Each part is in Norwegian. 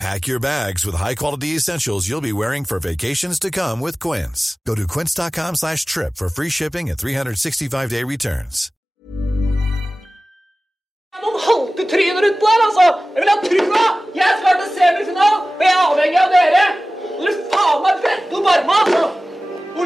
Pack your bags with high-quality essentials you'll be wearing for vacations to come with Quince. Go to quince.com slash trip for free shipping and 365-day returns.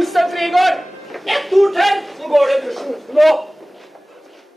Er Frigård! Ett ord til, så går det i dusjen. Nå!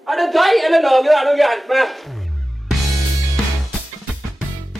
Er det deg eller laget det er noe gærent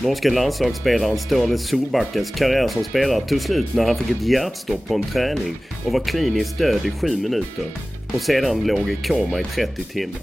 Norske landslagsspelaren Ståle Solbackens karriär som spelare tog slut när han fick ett hjärtstopp på en träning och var kliniskt död i sju minuter och sedan låg i koma i 30 timmar.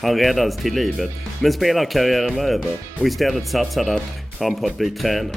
Han räddades till livet men spelarkarriären var över och istället satsade han på att bli tränare.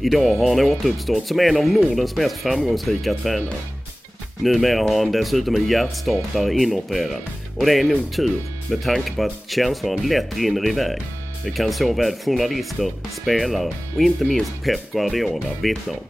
Idag har han återuppstått som en av Nordens mest framgångsrika tränare. Numera har han dessutom en hjärtstartare inopererad och det är nog tur med tanke på att känslorna lätt rinner iväg. Det kan såväl journalister, spelare och inte minst Pep Guardiola vittna om.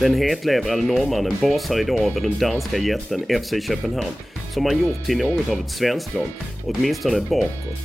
Den hetlevrade norrmannen basar idag över den danska jätten FC Köpenhamn som han gjort till något av ett svensklag, åtminstone bakåt.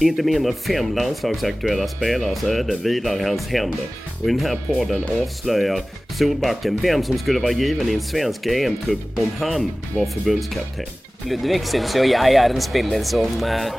Inte mindre än fem landslagsaktuella spelares öde vilar i hans händer och i den här podden avslöjar Solbacken vem som skulle vara given i en svensk EM-trupp om han var förbundskapten. Ludvig syns jo jeg er en spiller som eh,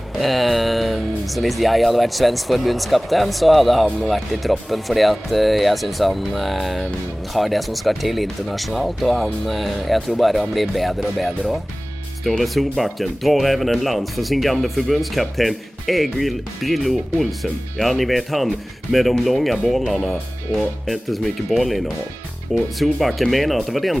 eh, Så hvis jeg hadde vært svensk forbundskaptein, så hadde han vært i troppen fordi at eh, jeg syns han eh, har det som skal til internasjonalt, og han, jeg tror bare han blir bedre og bedre òg. Ståle Solbakken drar även en lans för sin gamle förbundskapten Egil Drillo Olsen. Ja, ni vet han med de långa bollarna och inte så mycket bollinnehav. Och Solbakken menar att det var den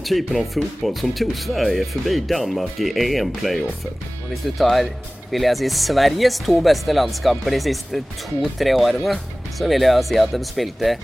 typen av fotboll som tog Sverige förbi Danmark i EM-playoffen. Og hvis du tar vil jeg si, Sveriges to beste landskamper de siste to-tre årene, så vil jeg si at de spilte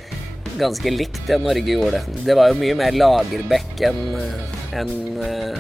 ganske likt det Norge gjorde. Det var jo mye mer Lagerbäck enn enn, eh,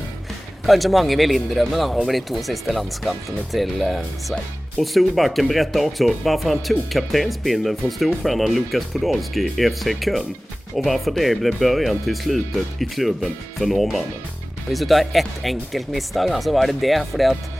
kanskje mange vil innrømme da, over de to siste landskampene til eh, Sverige. Och Solbacken berättar också varför han tog kaptensbindeln från storstjärnan Lukas Podolski i FC Köln och varför det ble början til slutet i klubben for nordmannen. Hvis du tar ett enkelt misstag, så var det det. fordi at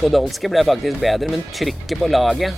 Podolski ble faktisk bedre, men trykket på laget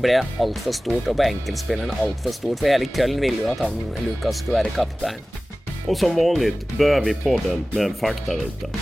ble altfor stort, og på enkeltspillerne altfor stort. For hele Køllen ville jo at han, Lukas skulle være kaptein. Og som vanlig bør vi på den med en faktaruta.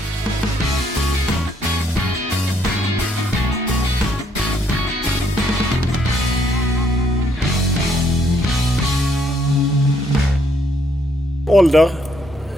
Ålder,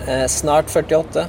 Eh, snart 48.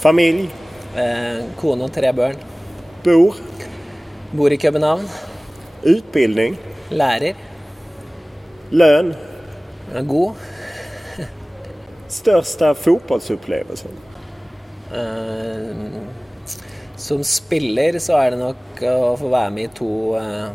familj, Eh, kone og tre barn. Bor, Bor i København. utbildning, Lærer. Lønn. God. Største fotbollsupplevelsen. Uh, som spiller så er det nok å få være med i to uh,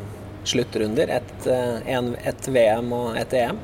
sluttrunder. Et, uh, en, et VM og et EM.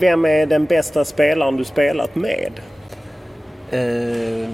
Hvem er den beste spilleren du spelat med? Eh,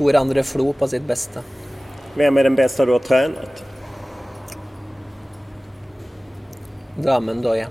Tor André Flo på sitt beste. Hvem er den beste du har trent? Dame Ndoye.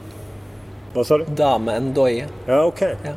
Hva sa du? Dame Ndoye. Ja, ok. Ja.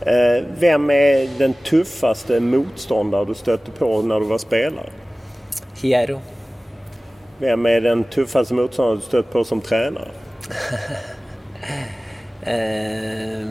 Eh, hvem er den tøffeste motståndare du støtte på når du var spelare? Hiero. Hvem er den tøffeste motståndare du støtte på som tränare? eh,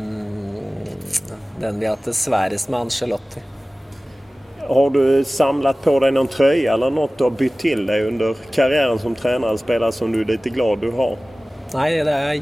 den vi har hatt det sværest med, Angelotti. Har du samlat på dig någon tröja eller något du har bytt till dig under karriären som tränare eller spelare som du är lite glad du har? Nei, det har,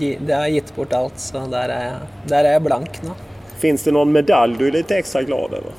jeg gitt bort alt, så der er, jeg, der er jeg blank nå. Finns det någon medalj du är lite extra glad över?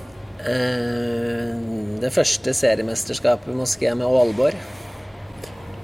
Ehm, det første seriemesterskapet i med Aalborg.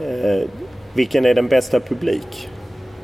Hvilken vilken är den bästa publik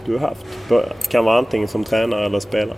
du har haft? På- Kan vara antingen som tränare eller spelare.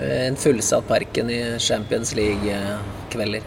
Eh, En fullsatt Parken i Champions League-kvelder.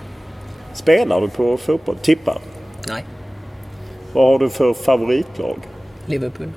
Spelar du på fotboll? Tippar? Nei, Hva har du for favoritlag? Liverpool.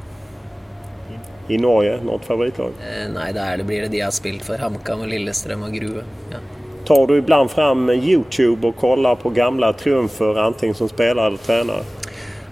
I Norge? noe favoritlag? Eh, Nei, da det, blir det de jeg har spilt for. HamKam og Lillestrøm og Grue. Ja. Tar du ibland fram Youtube og kollar på gamle triumfer antingen som spiller eller trener?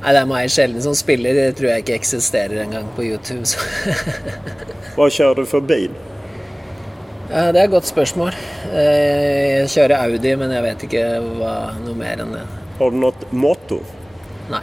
Nei, det er meg sjelden som spiller. Det tror jeg ikke eksisterer engang på YouTube. Så. kjører kör du for bil? Ja, det er et godt spørsmål. Eh, Jeg kjører Audi, men jeg vet ikke hva, noe mer enn det. Har du noe motto? Nei.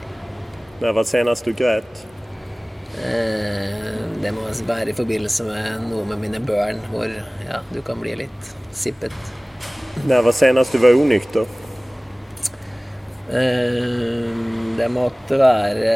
Når var senest du grät? Eh, Det må være i forbindelse med noe med mine børn, hvor ja, du kan bli litt sippet. Når var senest du var onykter? Eh, Det måtte være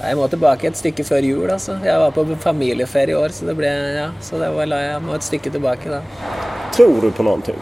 Jeg må tilbake et stykke før jul, altså. Jeg var på familieferie i år, så det ble Ja, så det var, jeg må et stykke tilbake da. Tror du på någonting?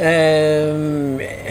Eh,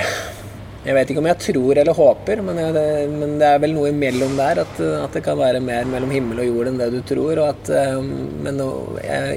Jeg vet ikke om jeg tror eller håper, men, jeg, det, men det er vel noe imellom der. At, at det kan være mer mellom himmel og jord enn det du tror. Og at, eh, men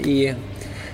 i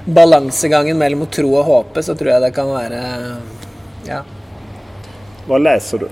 balansegangen mellom å tro og håpe, så tror jeg det kan være Ja. Hva leser du?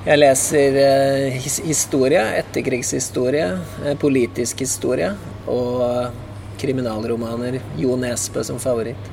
Jeg leser eh, his historie, etterkrigshistorie, eh, politisk historie og kriminalromaner. Jo Nesbø som favoritt.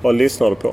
Hva lysner du på?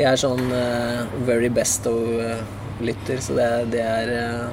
Jeg er sånn eh, very best of-lytter, så det, det er eh,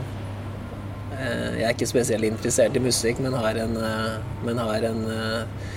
eh, Jeg er ikke spesielt interessert i musikk, men har en, eh, men har en eh,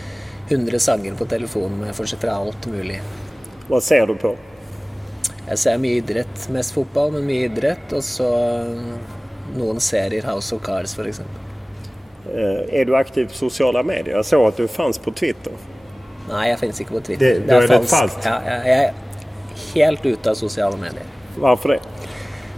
100 sanger på telefonen med for alt mulig. Hva ser du på? Jeg ser mye idrett, mest fotball, men mye idrett. Og så eh, noen serier, House of Cards f.eks. Er är du aktiv på sosiale medier? Jeg så at du fanns på Twitter. Nei, jeg finnes ikke på Twitter. Det- det er er falskt. Ja, jeg er helt ute av sosiale medier. Hvorfor det?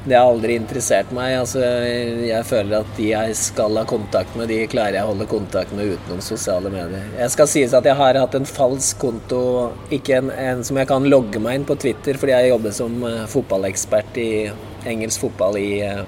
Det har aldri interessert meg. Altså, jeg føler at de jeg skal ha kontakt med, de klarer jeg å holde kontakt med utenom sosiale medier. Jeg skal sies at jeg har hatt en falsk konto, ikke en, en som jeg kan logge meg inn på Twitter, fordi jeg jobber som eh, fotballekspert i engelsk fotball i eh,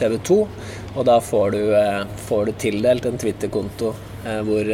TV 2. Og da får du, eh, får du tildelt en Twitter-konto hvor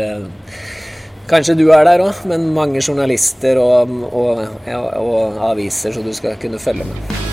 Kanskje du er der òg, men mange journalister og, og, og, og aviser, så du skal kunne følge med.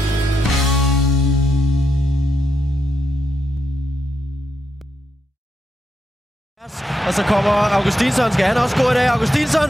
Så kommer Augustinsson. Skal han også gå i dag? Augustinsson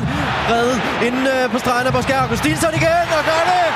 reddet inde øh, på stregen af Boskær. Augustinsson igen og gør det!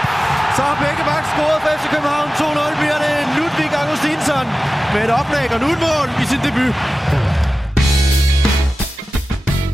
Så har begge bak scoret for FC København. 2-0 bliver det Ludvig Augustinsson med et oplæg og nu et mål i sin debut.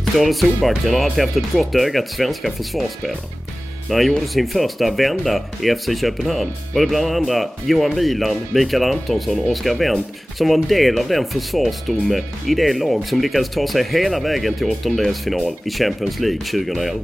Ståle Solbakken har alltid haft ett gott öga till svenska försvarsspelare. När han gjorde sin första vända i FC Köpenhamn var det bland andra Johan Wieland, Mikael Antonsson och Oskar Wendt som var en del av den försvarsstomme i det lag som lyckades ta sig hela vägen till åttondelsfinal i Champions League 2011.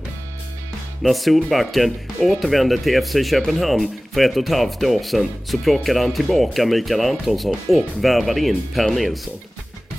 När Solbacken återvände till FC Köpenhamn för ett och ett halvt år sedan så plockade han tillbaka Mikael Antonsson och värvade in Per Nilsson.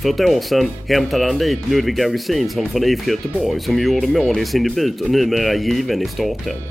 För ett år sedan hämtade han dit Ludvig Augustinsson från IFK Göteborg som gjorde mål i sin debut och numera given i startelvan.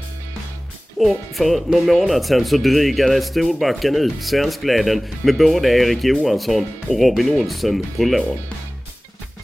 Och för någon månad sedan så drygade Storbacken ut svenskleden med både Erik Johansson och Robin Olsen på lån.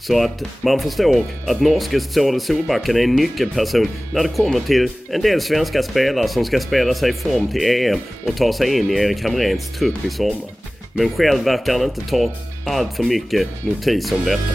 Så att man förstår att norske Ståle Solbacken är en nyckelperson när det kommer till en del svenska spelare som ska spela sig i form till EM och ta sig in i Erik Hamréns trupp i sommar. Men själv verkar han inte ta allt för mycket notis om detta.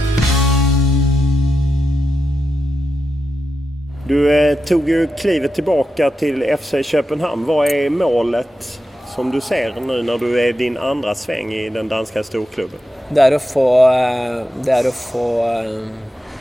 Du eh, tog ju klivet tillbaka till FC Köpenhamn. Vad är målet som du ser nu när du är din andra sväng i den danska storklubben? Det er å få, eh, det är att få eh,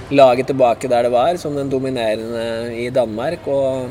laget tilbake der det var, som den dominerende i Danmark. Og,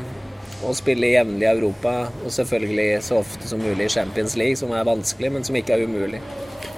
og spille jevnlig i Europa, og selvfølgelig så ofte som mulig i Champions League, som er vanskelig, men som ikke er umulig.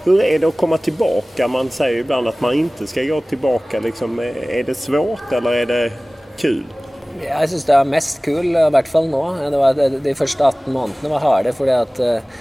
Hur är det att komma tillbaka? Man säger ju ibland att man inte ska gå tillbaka. Liksom, är det svårt eller är det kul? Jeg syns det er mest kul, i hvert fall nå. Det var, de første 18 månedene var harde fordi at eh,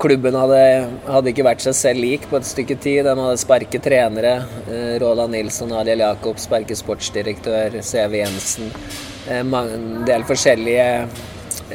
klubben hadde, hadde ikke vært seg selv lik på et stykke tid. Den hadde sparket trenere. Eh, Roland Nilsson, Ariel Jakob, sparket sportsdirektør, CV Jensen. Eh, En del forskjellige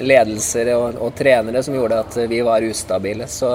ledelser og, og trenere som gjorde at vi var ustabile. Så,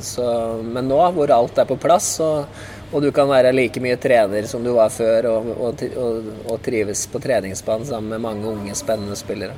så, men nå hvor alt er på plass, og, og du kan være like mye trener som du var før, og, og, og, og trives på treningsbanen sammen med mange unge, spennende spillere.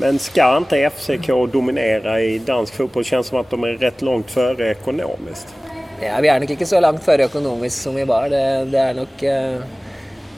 Men skal ikke FCK dominere i dansk fotball? Kjennes som at de er rett langt føre økonomisk? Ja, vi er nok ikke så langt føre økonomisk som vi var. Det, det er nok eh,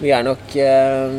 Vi er nok eh,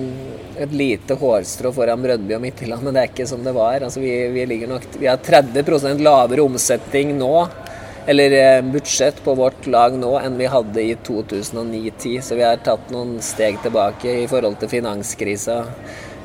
et lite hårstrå foran Brøndby og Midtjylland, men det er ikke som det var. Altså, vi, vi, nok, vi har 30% lavere omsetning nå, eller eh, budsjett på vårt lag nå, enn vi hadde i 2009-10. Så vi har tatt noen steg tilbake i forhold til finanskrisa,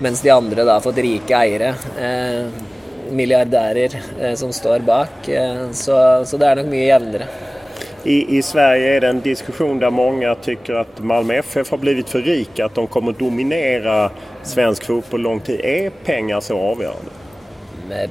mens de andre da har fått rike eiere. Eh, milliardærer eh, som står bak. Eh, så, så det er nok mye jevnere. I, I Sverige är det en diskussion där många tycker att Malmö FF har blivit för rika, att de kommer dominera svensk fotboll lång tid. Är pengar så avgörande?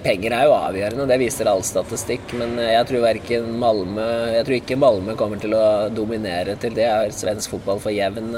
Penger er jo avgjørende, det viser all statistikk. Men jeg tror, Malmö, jeg tror ikke Malmö kommer til å dominere til det. er svensk fotball for jevn.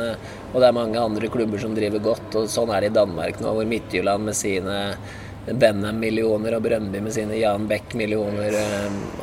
Og det er mange andre klubber som driver godt. og Sånn er det i Danmark nå, hvor Midtjylland med sine Benham-millioner og Brøndby med sine Jan Beck-millioner.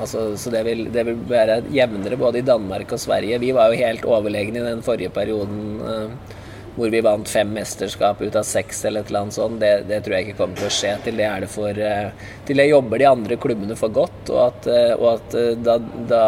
Altså, så det vil, det vil være jevnere både i Danmark og Sverige. Vi var jo helt overlegne i den forrige perioden eh, hvor vi vant fem mesterskap ut av seks eller et eller annet sånt. Det, det tror jeg ikke kommer til å skje. Til det er det for eh, Til det jobber de andre klubbene for godt, og at, eh, og at eh, da, da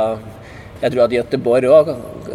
jeg tror at Göteborg òg,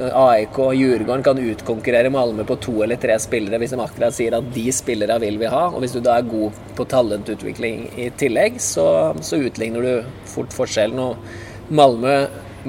AIK og Djurgården kan utkonkurrere Malmö på to eller tre spillere hvis de akkurat sier at de spillere vil vi ha. Og hvis du da er god på talentutvikling i tillegg, så, så utligner du fort forskjellen. Og Malmö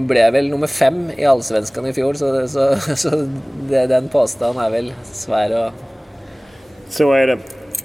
ble vel nummer fem i Allsvenskan i fjor, så, så, så det, den påstanden er vel svær å Så er det.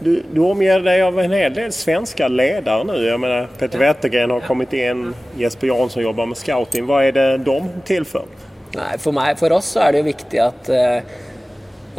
Du, du omger dig av en hel del svenska ledare nu. Jag menar, Peter Wettergren har kommit in, Jesper Jansson jobbar med scouting. Vad är det de till för? Nei, for, meg, for oss så er det jo viktig at, eh,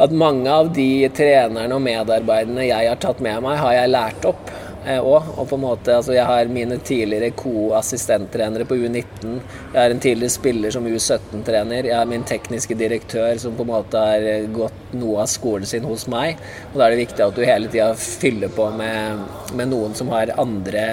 at mange av de trenerne og medarbeiderne jeg har tatt med meg, har jeg lært opp òg. og en måte, altså Jeg har mine tidligere co-assistenttrenere på U19. Jeg har en tidligere spiller som U17-trener. Jeg har min tekniske direktør som på en måte har gått noe av skolen sin hos meg. Og Da er det viktig at du hele tida fyller på med, med noen som har andre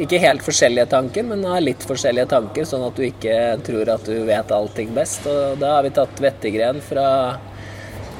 ikke helt forskjellige tanker, men har litt forskjellige tanker, sånn at du ikke tror at du vet allting best. Og da har vi tatt Vettegren fra,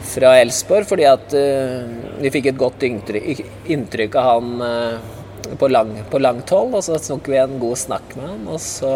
fra Elsborg, fordi at uh, vi fikk et godt inntrykk, inntrykk av han uh, på, lang, på langt hold. Og så tok vi en god snakk med han, og så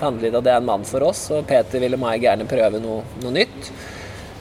fant vi ut at det er en mann for oss. Og Peter ville meg gjerne prøve noe, noe nytt.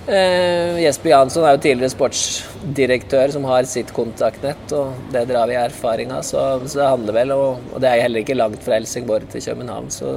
Uh, Jesper Jansson er jo tidligere sportsdirektør som har sitt kontaktnett, og det drar vi erfaring av. Så, så, det handler vel om Og det er heller ikke langt fra Helsingborg til København, så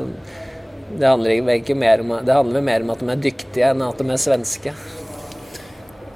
det handler, ikke mer om, det handler mer om at de er dyktige enn at de er svenske.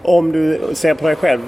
Om du ser på dig själv,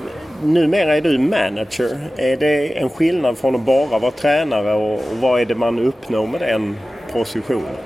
numera är du manager. Är det en skillnad från att bara vara tränare och, vad är det man uppnår med den positionen?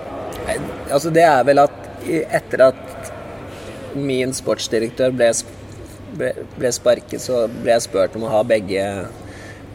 Altså Det er vel at etter at min sportsdirektør ble, ble, ble sparket, så ble jeg spurt om å ha begge.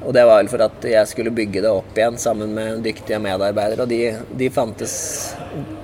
Og det var vel for at jeg skulle bygge det opp igjen sammen med dyktige medarbeidere. Og de, de fantes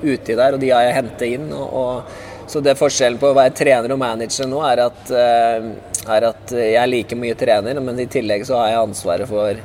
uti der, og de har jeg hentet inn. og, og så det Forskjellen på å være trener og manager nå er at, er at jeg er like mye trener, men i tillegg så har jeg ansvaret for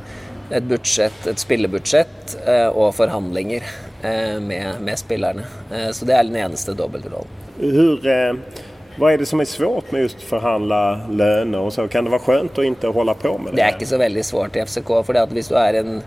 et budsjett, et spillebudsjett og forhandlinger med, med spillerne. Så det er den eneste dobbeltrollen. Hur, er vad är det som er svårt med just forhandle lønner og så? Kan det være skjønt å ikke holde på med det? Det er ikke så veldig svårt i FCK. for hvis du er en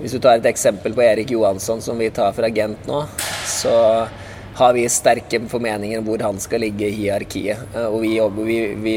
hvis du tar et eksempel på Erik Johansson, som vi tar for agent nå, så har vi sterke formeninger om hvor han skal ligge i hierarkiet. Eh, og vi, jobber, vi, vi,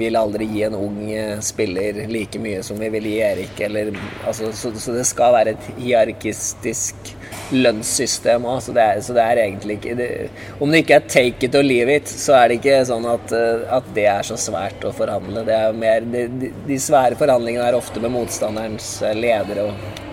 vil aldri gi en ung eh, spiller like mye som vi vil gi Erik. Eller, altså, så, så, det skal være et hierarkistisk lønnssystem òg. Så, så, det er egentlig ikke det, Om det ikke er take it or leave it, så er det ikke sånn at, at det er så svært å forhandle. Det er mer, de, de svære forhandlingene er ofte med motstanderens ledere. og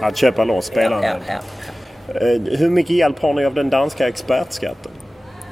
att köpa loss spelarna. Ja, ja, ja. Eh, hur mycket hjälp har ni av den danska expertskatten?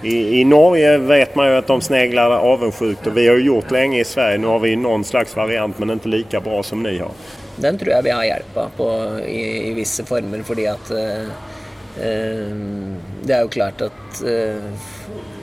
I, I, Norge vet man ju att de sneglar avundsjukt och vi har ju gjort länge i Sverige. Nu har vi någon slags variant men inte lika bra som ni har. Den tror jag vi har hjälp på i, i vissa former fordi att uh, uh, det er jo klart at eh,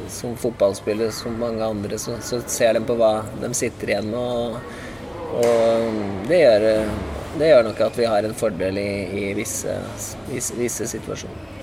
som fotballspiller, som mange andre, så, så, ser de på hva de sitter igjen med. Og, og det gjør det gjør nok at vi har en fordel i, i visse, visse, visse situasjoner.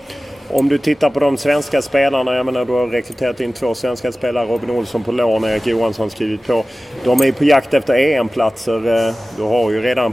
Om du tittar på de svenska spelarna, jag menar du har rekryterat in två svenska spelare, Robin Olsson på lån, Erik Johansson skrivit på. De är på jakt efter EM-platser. Eh, du har ju redan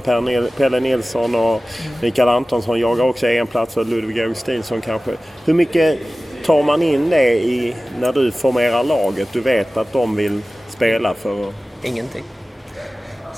Pelle Nilsson och Mikael Antonsson jagar också EM-platser, Ludvig Augustinsson kanske. Hur mycket tar man in det i när du formerar laget? Du vet att de vill spela för... Ingenting.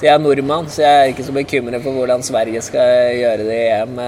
Så jeg er nordmann, så jeg er ikke så bekymret for hvordan Sverige skal gjøre det i EM.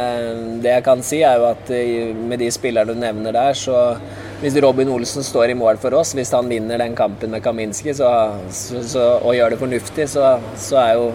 Det jeg kan si, er jo at eh, med de spillerne du nevner der, så hvis Robin Olsen står i mål for oss, hvis han vinner den kampen med Kaminski så, så, så, og gjør det fornuftig, så, så, jo,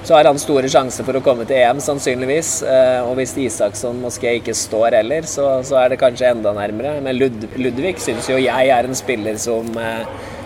så har han store sjanser for å komme til EM, sannsynligvis. Eh, og hvis Isaksson Moské ikke står heller, så, er det kanskje enda nærmere. Men Lud Ludvig syns jo jeg er en spiller som eh, Eh,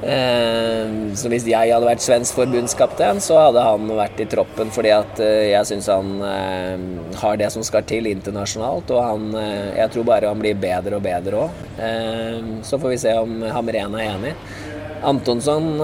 så hvis jeg hadde vært svensk forbundskaptein, så hadde han vært i troppen fordi at eh, jeg syns han eh, har det som skal til internasjonalt, og han Jeg tror bare han blir bedre og bedre òg. Så får vi se om Hamren er enig. Antonsson,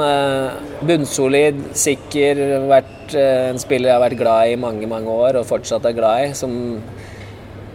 bunnsolid, sikker, vært en spiller jeg har vært glad i i mange, mange år og fortsatt er glad i, som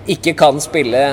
ikke kan spille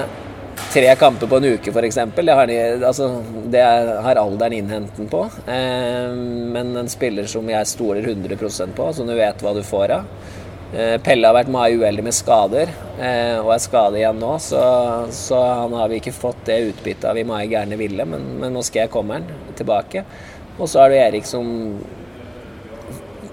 tre kamper på en uke, f.eks. Det, altså, det har alderen innhenten på. Eh, men en spiller som jeg stoler 100% på, som du vet hva du får av. Eh, Pelle har vært mye uheldig med skader, eh, og er skadet igjen nå, så, så, han har vi ikke fått det utbyttet vi mye gjerne ville, men, men nå skal jeg komme han tilbake. Og så har du Erik som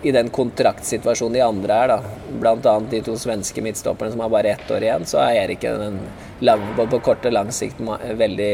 i den kontraktsituasjonen de andre er, da, bl.a. de to svenske midtstopperne som har bare ett år igjen, så er Erik den lang, på kort og lang sikt veldig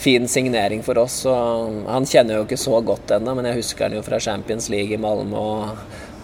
fin signering for oss. Og han kjenner jo ikke så godt ennå, men jeg husker han jo fra Champions League i Malmö.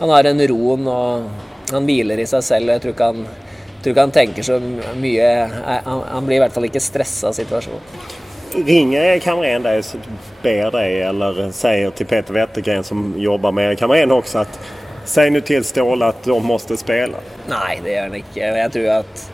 Han har en roen og han hviler i seg selv. og jeg tror ikke han, tror ikke han tenker så mye han, han blir i hvert fall ikke stressa av situasjonen. Ringer Hamrén dig och ber dig eller säger till Peter Wettergren som jobbar med Hamrén också att säg nu till Ståle att de måste spela? Nei, det gjør han ikke. Jeg tror at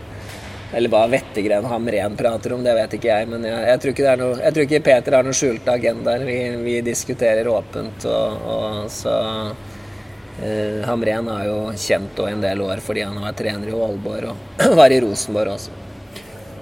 Eller hva Wettergren Hamrén prater om, det vet ikke jeg. Men jeg, jeg, tror, ikke noe, jeg tror, ikke Peter har noen skjulte agendaer. Vi, vi, diskuterer åpent. Og, og så eh, Hamrén har jo kjent en del år fordi han har vært trener i Aalborg og var i Rosenborg også.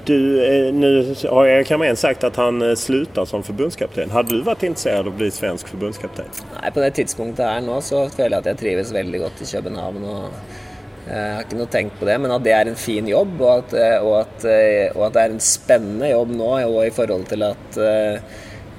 Du, eh, nu har Erik Hamrén sagt at han slutter slutar som forbundskaptein. Hadde du vært intresserad av å bli svensk forbundskaptein? Nei, på det tidspunktet her nå så føler jeg at jeg trives veldig godt i København. og eh, Jeg har ikke noe tenkt på det, men at det er en fin jobb, og at, og at, og at det er en spennende jobb nå, og i forhold til at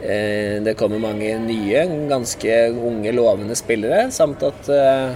eh, det kommer mange nye, ganske unge, lovende spillere, samt at eh,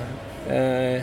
eh,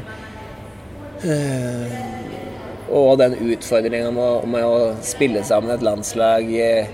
og den utfordringa med, med, å spille sammen et landslag i,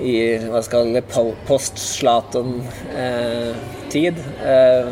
i hva skal det post-Slatan-tid. Eh,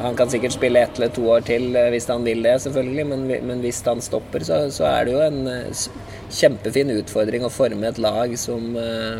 han kan sikkert spille ett eller to år til eh, hvis han vil det, selvfølgelig, men, men hvis han stopper, så, så, er det jo en eh, kjempefin utfordring å forme et lag som, eh,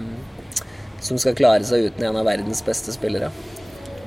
som skal klare seg uten en av verdens beste spillere.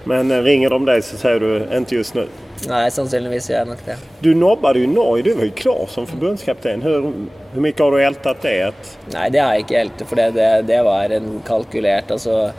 Men ringer de deg, så sier du 'ikke just nå'? Nei, sannsynligvis gjør jeg nok det. Du nobbade jo Norge, du var jo klar som forbundskaptein. Hvor mye mycket har du ältat det? Nei, det har jeg ikke ältat, for det, det, det, var en kalkulert altså,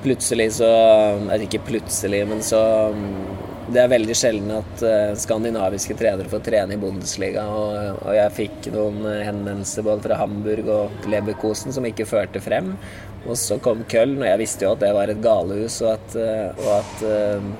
Plutselig så Ikke plutselig, men så det er veldig sjelden at uh, skandinaviske trenere får trene i Bundesliga. Og, og jeg fikk noen henvendelser både fra Hamburg og Leverkosen som ikke førte frem. Og så kom Köln, og jeg visste jo at det var et galehus, og at, uh, og at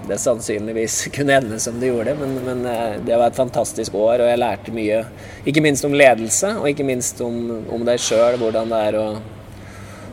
det sannsynligvis kunne ende som det gjorde. Men, men det var et fantastisk år, og jeg lærte mye. Ikke minst om ledelse, og ikke minst om, om deg sjøl, hvordan det er å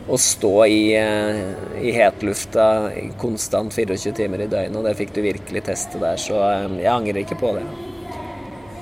å stå i, eh, i hetlufta konstant 24 timer i døgnet. Og det fikk du virkelig teste der, så eh, jeg angrer ikke på det.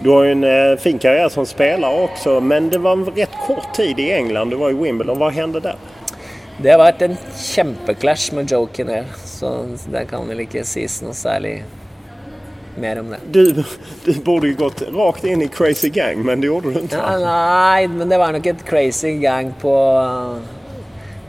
Du har ju en eh, fin karriär som spelare också, men det var en rätt kort tid i England. Du var i Wimbledon. Hva hendte der? Det har vært en kjempeclash med Joe Kinnair, så det kan vel ikke sies noe særlig mer om det. Du, du burde jo gått rakt inn i Crazy Gang, men det gjorde du ikke. Ja, nei, men det var nok et Crazy Gang på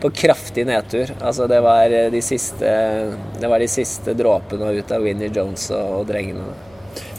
på kraftig nedtur. Altså det var de siste, det var de siste dråpene ut av Winnie Jones og, og drengene.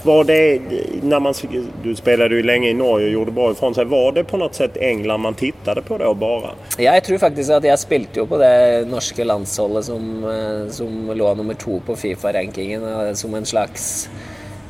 Var det, när man, du spelade ju länge i Norge og gjorde bra ifrån sig. Var det på något sätt England man tittade på da bare? Jeg tror faktisk at jeg spilte jo på det norske landsholdet som, eh, som lå nummer to på Fifa-rankingen. Som en slags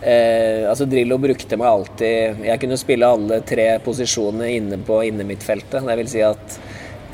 eh, altså Drillo brukte meg alltid Jeg kunne spille alle tre posisjonene inne på innemidtfeltet. Det vil si at Eh,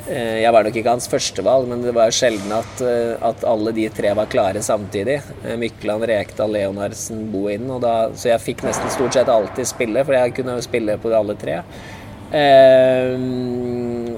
jeg var nok ikke hans førstevalg, men det var sjelden at, eh, at, alle de tre var klare samtidig. Eh, Mykland, Rekdal, Leonardsen, Bohinen. så jeg fikk nesten stort sett alltid spille, for jeg kunne jo spille på alle tre. Eh,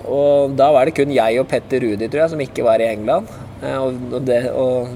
og da var det kun jeg og Petter Rudi, tror jeg, som ikke var i England. Eh, og, det, og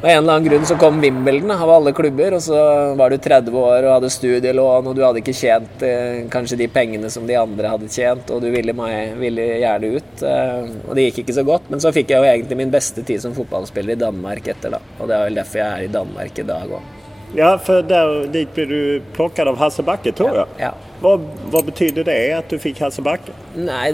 av en eller annen grunn så kom Wimbledon av alle klubber, og så var du 30 år og hadde studielån, og du hadde ikke tjent eh, kanskje de pengene som de andre hadde tjent, og du ville, meg, ville gjerne ut. Eh, og det gikk ikke så godt, men så fikk jeg jo egentlig min beste tid som fotballspiller i Danmark etter, da. Og det er vel derfor jeg er i Danmark i dag òg. Ja, for der, dit blir du plukket av Hasse Bakke, tror jeg. Ja, ja. Hva, hva betydde det at du fikk Hasse Bakke? Nei,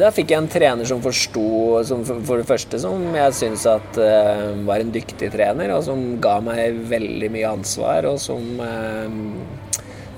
da fikk jeg en trener som forsto For, for det første som jeg syns uh, var en dyktig trener, og som ga meg veldig mye ansvar, og som uh,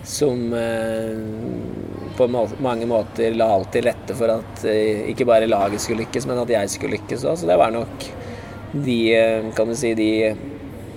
Som uh, på må mange måter la alt til rette for at ikke bare laget skulle lykkes, men at jeg skulle lykkes òg. Så det var nok de, kan du si, de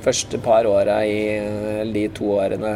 første par åra i de to årene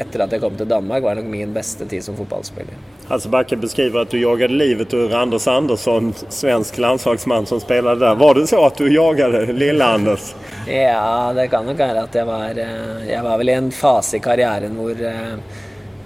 etter at jeg kom til Danmark, var nok min beste tid som fotballspiller. Hasse Bakke beskriver at du jaget livet ur Anders Andersson, svensk landslagsmann som spilte der. Var det så at du jaget lille Anders? Ja, det kan nok være at jeg var eh, Jeg var vel i en fase i karrieren hvor, eh,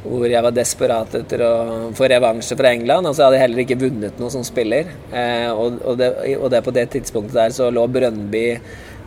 hvor jeg var desperat etter å få revansje fra England. Altså, jeg hadde heller ikke vunnet noe som spiller. Eh, og, og, det, og det på det tidspunktet der så lå Brøndby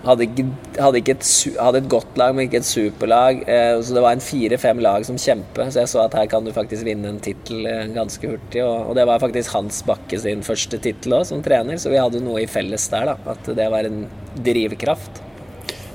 hadde, ikke, hadde, ikke et, hadde, et, godt lag, men ikke et superlag. Eh, så det var en fire-fem lag som kjempet, Så jeg så at her kan du faktisk vinne en tittel eh, ganske hurtig. Og, det var faktisk Hans Bakke sin første tittel òg, som trener. Så vi hadde noe i felles der, da. At det var en drivkraft.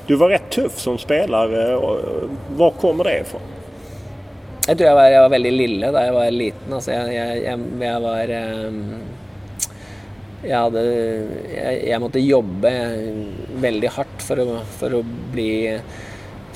Du var rett tøff som spiller. Hvor kommer det fra? Jeg tror jeg var, jeg var, veldig lille da jeg var liten. Altså jeg, jeg, jeg var jeg, hadde, jeg, jeg, måtte jobbe veldig hardt for å, for å, bli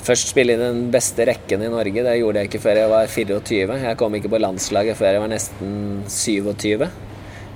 Først spille i den beste rekken i Norge. Det gjorde jeg ikke før jeg var 24. Jeg kom ikke på landslaget før jeg var nesten 27.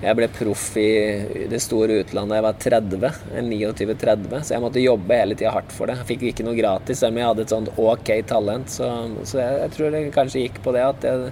Jeg ble proff i det store utlandet da jeg var 30. 29-30. Så jeg måtte jobbe hele tida hardt for det. Jeg fikk ikke noe gratis, selv om jeg hadde et sånt ok talent. Så, så jeg, jeg, tror det kanskje gikk på det at jeg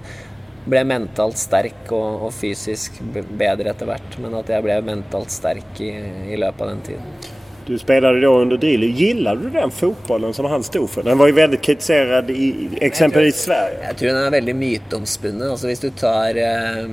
ble mentalt sterk og, og fysisk bedre etter hvert. Men at jeg ble mentalt sterk i, i løpet av den tiden. Du spilte da under Dili. Gillar du den fotballen som han sto for? Den var jo veldig kritisert i eksempelvis Sverige. Jeg tror den er veldig myteomspunnet. Altså hvis du tar eh,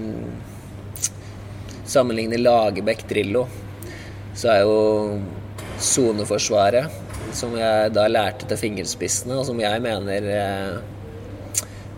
Sammenligner Lagerbäck Drillo, så er jo soneforsvaret, som jeg da lærte til fingerspissene, og som jeg mener Eh,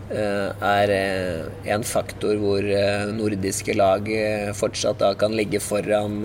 er eh, en faktor hvor eh, nordiske lag fortsatt da kan ligge foran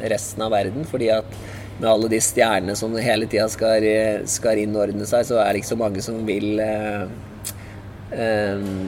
resten av verden. fordi at med alle de stjernene som hele tida skal, skal innordne seg, så er det ikke så mange som vil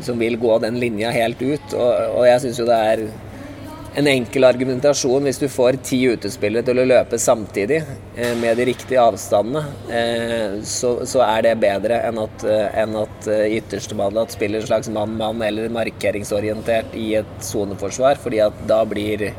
som vil gå den linja helt ut. Og, og jeg syns jo det er en enkel argumentasjon hvis du får ti utespillere til å løpe samtidig eh, med de riktige avstandene, eh, så, så, er det bedre enn at, eh, enn at ytterstemann spiller en slags mann-mann eller markeringsorientert i et soneforsvar, fordi at da blir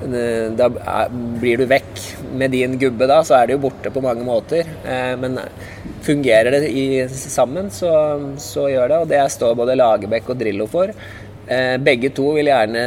Da blir du vekk med din gubbe, da, så er det jo borte på mange måter. Men fungerer det i, sammen, så, så, gjør det. Og det står både Lagerbäck og Drillo for. Begge to vil gjerne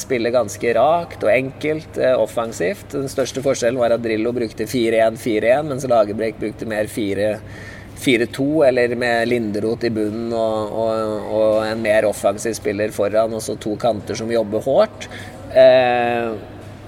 spille ganske rakt og enkelt, offensivt. Den største forskjellen var at Drillo brukte 4-1-4-1, mens Lagerbrekk brukte mer 4-2, eller med Linderot i bunnen og, og, og, en mer offensiv spiller foran, og så to kanter som jobber hardt. Eh,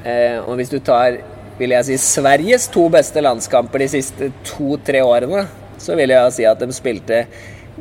eh, og hvis du tar vil jeg si, Sveriges to beste landskamper de siste to-tre årene, så vil jeg si at de spilte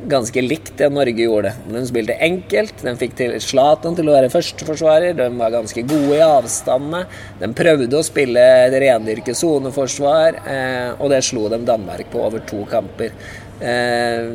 ganske likt det Norge gjorde. De spilte enkelt, de fikk til Zlatan til å være førsteforsvarer, de var ganske gode i avstandene. De prøvde å spille rendyrket soneforsvar, eh, og det slo de Danmark på over to kamper. Eh,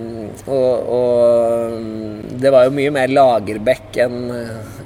og, og, det var jo mye mer Lagerbäck enn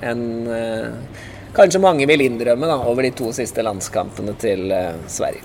en, eh, kanskje mange vil innrømme da, over de to siste landskampene til eh, Sverige.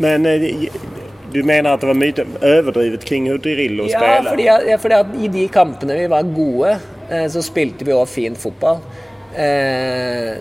Men eh, du mener at det var mye overdrevet kring hur Drillo ja, spiller? Fordi, ja, fordi at i de kampene vi var gode, eh, så spilte vi òg fin fotball. Eh,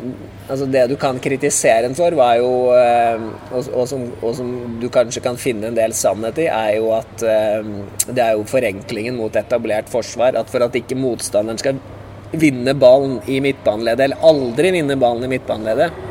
altså Det du kan kritisere en for, var jo eh, og, og, som, og, som, du kanskje kan finne en del sannhet i, er jo at eh, det er jo forenklingen mot etablert forsvar. At for at ikke motstanderen skal vinne ballen i midtbaneleddet, eller aldri vinne ballen i midtbaneleddet,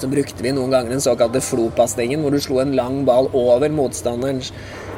så brukte vi noen ganger den såkalte Flo-pasningen, hvor du slo en lang ball over motstanderens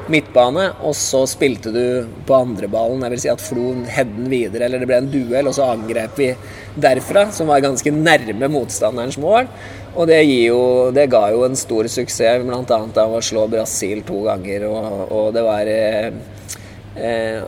midtbane, og så spilte du på andreballen. Jeg vil si at Flo hedden videre, eller det ble en duell, og så angrep vi derfra, som var ganske nærme motstanderens mål. Og det, jo, det ga jo en stor suksess, bl.a. av å slå Brasil to ganger, og, og det var eh, Eh,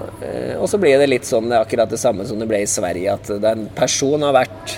og så blir det litt sånn det er akkurat det samme som det ble i Sverige, at den personen har vært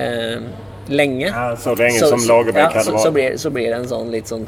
eh, lenge. Ja, så lenge så, ja, så, så, blir, så blir det en sånn litt sånn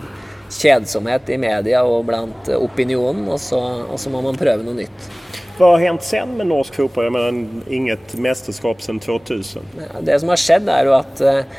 kjedsomhet i media og blant opinionen, og så, og så må man prøve noe nytt. Hva har hendt sen med norsk fotball? Jeg mener, inget mesterskap siden 2000. Det som har skjedd, er jo at eh,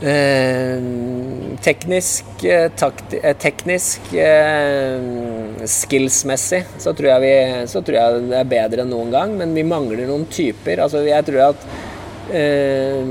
Eh, teknisk, eh, takti, eh, teknisk eh, skillsmessig så tror, jeg vi, så tror jeg det er bedre enn noen gang, men vi mangler noen typer. Altså, jeg tror at eh,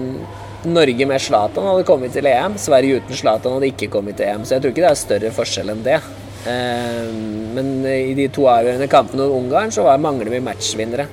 Norge med Zlatan hadde kommet til EM. Sverige uten Zlatan hadde ikke kommet til EM. Så jeg tror ikke det er større forskjell enn det. Eh, men i de to avgjørende kampene mot Ungarn så mangler vi matchvinnere.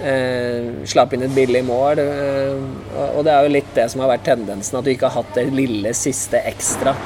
Eh, slapp inn et billig mål. Eh, og det er jo litt det som har vært tendensen, at du ikke har hatt det lille siste ekstra.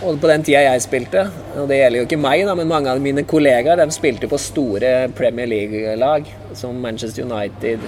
Og på den tida jeg spilte, og det gjelder jo ikke meg, da, men mange av mine kollegaer de spilte på store Premier League-lag, som Manchester United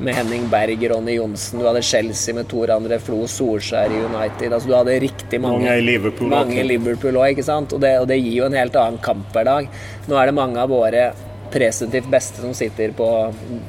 med Henning Berg, Ronny Johnsen, du hadde Chelsea med Tor André Flo, Solskjær i United altså Du hadde riktig mange, mange i Liverpool, mange i Liverpool også, ikke sant? Og det, og det, gir jo en helt annen kamp hver dag. Nå er det mange av våre presentivt beste som sitter på,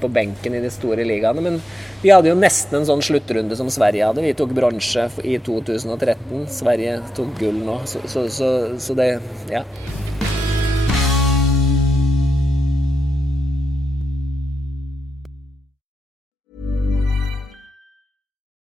på, benken i de store ligaene. Men vi hadde jo nesten en sånn sluttrunde som Sverige hadde. Vi tok bronse i 2013. Sverige tok gull nå. Så, så, så, så det Ja.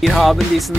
Wir haben diesen,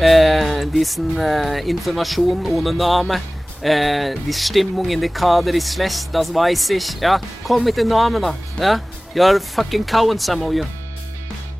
äh, diesen äh, Information ohne Name. Äh, die Stimmung in der Kader ist schlecht, das weiß ich. Ja, komm mit den Namen da. Ja? You're fucking cowards some of you.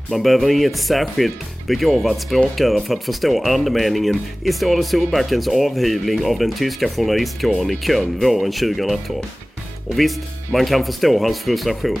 Man behöver inget särskilt begåvat språkare för att förstå andemeningen i Ståle Solbackens avhyvling av den tyska journalistkåren i Köln våren 2012. Och visst, man kan förstå hans frustration.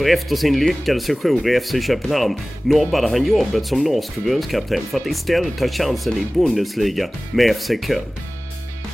För efter sin lyckade sejour i FC Köpenhamn nobbade han jobbet som norsk förbundskapten för att istället ta chansen i Bundesliga med FC Köln.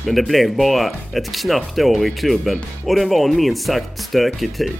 Men det blev bara ett knappt år i klubben och det var en minst sagt stökig tid.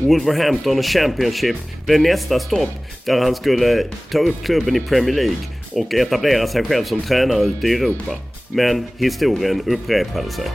Wolverhampton och Championship blev nästa stopp där han skulle ta upp klubben i Premier League och etablera sig själv som tränare ute i Europa. Men historien upprepade sig.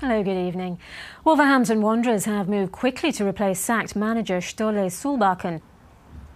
Hello, good evening. Wolverhampton Wanderers have moved quickly to replace sacked manager Stolle Solbakken.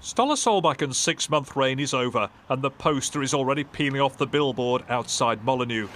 Stolle Solbakken's six month reign is over, and the poster is already peeling off the billboard outside Molineux.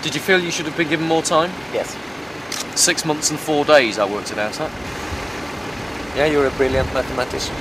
Did you feel you should have been given more time? Yes. Six months and four days, I worked it out at. Yeah, you're a brilliant mathematician.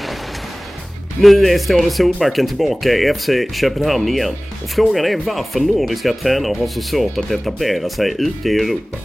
Nu är Ståle Solbacken tillbaka i FC Köpenhamn igen. Och frågan är varför nordiska tränare har så svårt att etablera sig ute i Europa.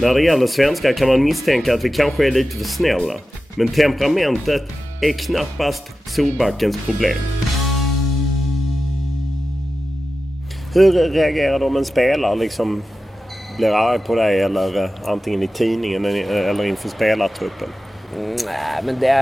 När det gäller svenskar kan man misstänka att vi kanske är lite för snälla. Men temperamentet är knappast Solbackens problem. Hur reagerar du om en spelare liksom blir arg på dig eller eh, antingen i tidningen eller inför spelartruppen? Men det,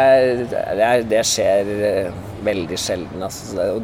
det, det skjer eh, veldig sjelden. Altså.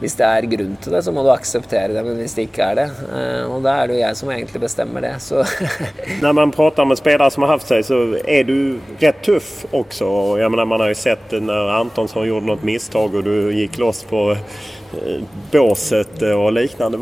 Hvis det er grunn til det, så må du akseptere det. Men hvis det ikke er det, eh, og da er det jo jeg som egentlig bestemmer det, så Når man prater med spillere som har haft seg, så er du rett tuff også. Jeg mener, man har jo sett når Antonsson gjorde noe misstag og du gikk løs på eh, båset og liknande.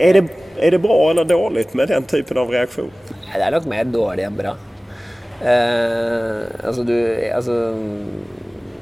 Er är, det, er det bra eller dårlig med den typen av reaksjon? Det er nok mer dårlig enn bra. Eh, altså, du Altså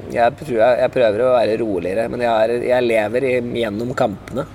jeg, tror jeg, prøver å være roligere, men jeg, er, jeg lever i, gjennom kampene.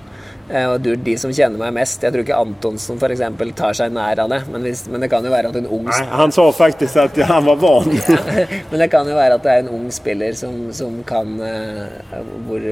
Eh, og du, de som kjenner meg mest Jeg tror ikke Antonsen for eksempel, tar seg nær av det. Men, hvis, men det kan jo være at en ung Nei, han sa faktisk at han var van. Men det kan jo være at det er en ung spiller som, som kan eh, hvor,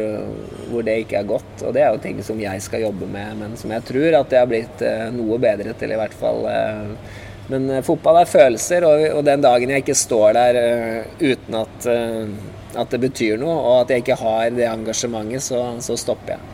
hvor det ikke er godt. Og det er jo ting som jeg skal jobbe med, men som jeg tror at jeg har blitt eh, noe bedre til, i hvert fall. eh. Men eh, fotball er følelser, og, og den dagen jeg ikke står der eh, uten at, eh, at det betyr noe, og at jeg ikke har det engasjementet, så, så stopper jeg.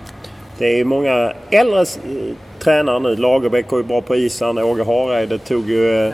Det är många äldre tränare nu. Lagerbäck går ju bra på isen. Åge Hareide tog ju... Ja.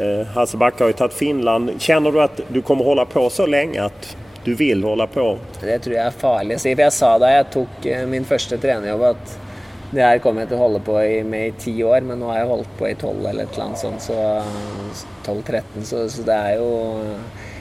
eh, Hasse Backe har ju tagit Finland. Känner du att du kommer hålla på så länge att du vill hålla på? Det tror jeg er farlig å si. For jeg sa da jeg tok min første trenerjobb at det her kommer jeg til å holde på med i ti år, men nå har jeg holdt på i tolv eller et eller annet sånt, så 12-13, så, så det er jo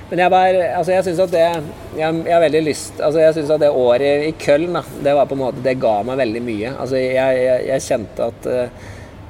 Men jeg var Altså, jeg syns at det jeg, jeg har veldig lyst Altså, jeg syns at det året i Köln, da, det var på en måte Det ga meg veldig mye. Altså, jeg, jeg, jeg kjente at eh,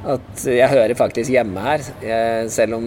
at jeg hører faktisk hjemme her, jeg, selv, om,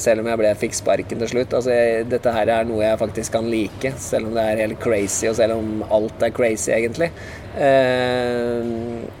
selv om jeg ble, fikk sparken til slutt. Altså, jeg, dette her er noe jeg faktisk kan like, selv om det er helt crazy, og selv om alt er crazy, egentlig. Eh,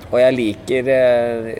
og jeg liker eh,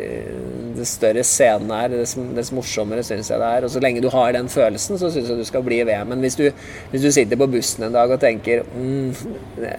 det større scenen er, dess, dess morsommere syns jeg det er. Og så lenge du har den følelsen, så syns jeg du skal bli i VM. Men hvis du, hvis du sitter på bussen en dag og tenker mm,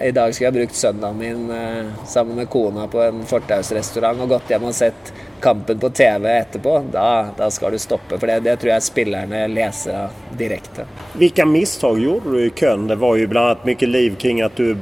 i dag skulle jeg brukt søndagen min eh, sammen med kona på en fortausrestaurant og gått hjem og sett kampen på TV etterpå, da, da skal du stoppe. For det, det tror jeg spillerne leser direkte. Hvilke misstag gjorde du i Köln? Det var jo blant annet mye liv kring at du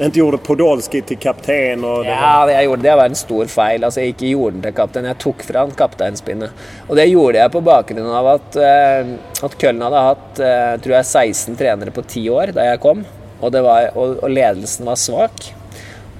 inte gjorde Podolski til kaptein. Det Ja, det, jeg gjorde, det var en stor feil. Altså, jeg ikke gjorde den til kaptein, jeg tok fra han kapteinspinnet. Og det gjorde jeg på bakgrunn av at, eh, at Köln hadde hatt eh, tror jeg 16 trenere på 10 år da jeg kom, og, det var, og, og ledelsen var svak.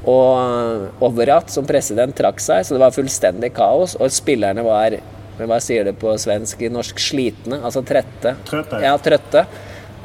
Og Overat som president trakk seg, så det var fullstendig kaos. Og spillerne var hva sier det på svensk? I norsk slitne? Altså trette. Trøtte. Ja, trøtte.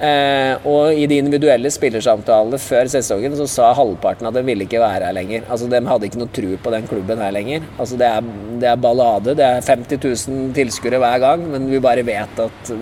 Eh, og i de individuelle spillersamtalene før sesongen så sa halvparten at de ville ikke være her lenger. Altså De hadde ikke noe tro på den klubben her lenger. Altså Det er, det er ballade. Det er 50 000 tilskuere hver gang, men vi bare vet at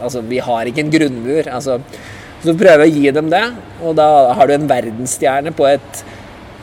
Altså, vi har ikke en grunnmur. Altså, så prøver å gi dem det, og da har du en verdensstjerne på et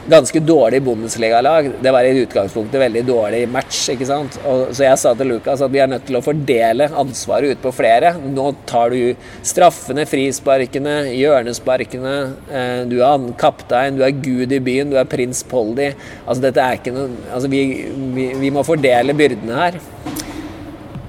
ganske dårlig Bundesliga-lag. Det var i utgangspunktet veldig dårlig match. ikke sant? Og, så jeg sa til Lukas at vi er nødt til å fordele ansvaret ut på flere. Nå tar du straffene, frisparkene, hjørnesparkene. Eh, du er kaptein, du er gud i byen, du er prins Poldi. Altså dette er ikke noe Altså vi, vi, vi må fordele byrdene her.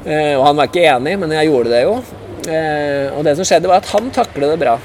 Eh, og han var ikke enig, men jeg gjorde det jo. Eh, og det som skjedde, var at han taklet det bra.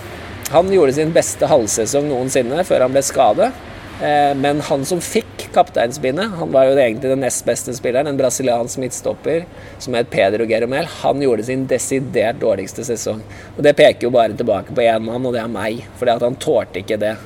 Han gjorde sin beste halvsesong noensinne før han ble skadet. Eh, men han som fikk kapteinsbindet, han var jo egentlig den nest beste spilleren, en brasiliansk midtstopper som het Pedro Geromel, han gjorde sin desidert dårligste sesong. Og Det peker jo bare tilbake på én mann, og det er meg. Fordi han tålte ikke det.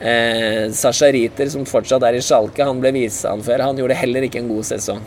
Eh, Sasha Riter, som fortsatt er i Sjalke, han ble viseanfører. Han gjorde heller ikke en god sesong.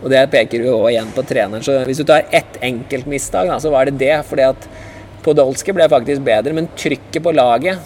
Og det peker jo også igjen på treneren. Så hvis du tar ett enkelt mistak, så var det det. fordi at Podolsky ble faktisk bedre, men trykket på laget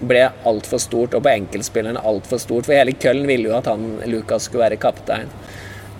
ble altfor stort, og på enkeltspillerne altfor stort. For hele Køllen ville jo at han, Lukas skulle være kaptein.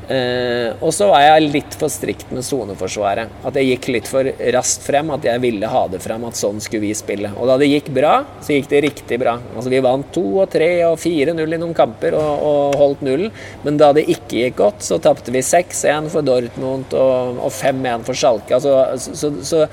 Eh, og så var jeg litt for strikt med soneforsvaret. At jeg gikk litt for raskt frem. At jeg ville ha det frem at sånn skulle vi spille. Og da det gikk bra, så gikk det riktig bra. Altså Vi vant 2 og 3 og 4-0 i noen kamper og, og, holdt nullen. Men da det ikke gikk godt, så tapte vi 6-1 for Dortmund og, og 5-1 for Schalke. Altså, så, så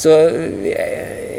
så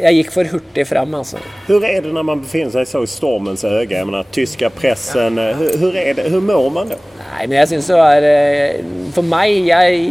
jeg gikk for hurtig frem, altså. Hvordan er det når man befinner seg så i stormens øye? Den menar, tyska pressen. Hur, hur, är det, hur mår man da? Nei, men jeg syns det var eh, For meg, jeg,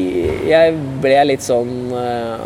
jeg ble litt sånn eh,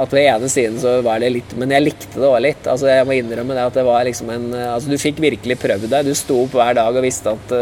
At på den ene siden så var det litt Men jeg likte det òg litt. Altså, jeg må innrømme det at det var liksom en eh, Altså, du fikk virkelig prøvd deg. Du sto opp hver dag og visste at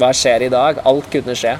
Hva skjer i dag? Alt kunne skje.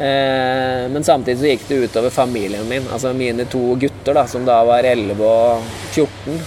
Eh, men samtidig så gikk det utover familien min. Altså mine to gutter, da, som da var 11 og 14.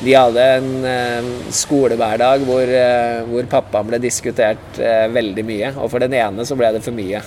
De hadde en eh, skolehverdag hvor, eh, hvor pappaen ble diskutert veldig mye. Og for den ene så ble det for mye.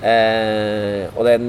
og den,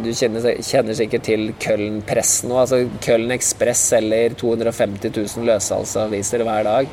du kjenner, kjenner, sikkert til Köln-pressen nå. Altså Köln Ekspress selger 250 000 løssalgsaviser hver dag.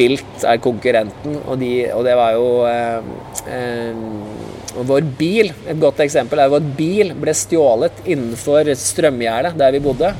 Bilt er konkurrenten, og, de, og det var jo og vår bil, et godt eksempel er vår bil ble stjålet innenfor strømgjerdet der vi bodde.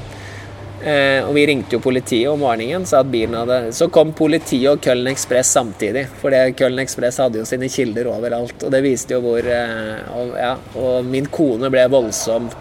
Eh, og vi ringte jo politiet om morgenen, så, hadde, så kom politiet og Køllen Ekspress samtidig. For Køllen Ekspress hadde jo sine kilder overalt, og det viste jo hvor eh, og, ja, og min kone ble voldsomt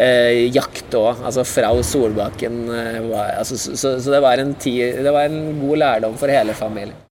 eh, jakt òg, altså fra Solbakken. Eh, var, altså, så, så, det, var ti, det var en god lærdom for hele familien.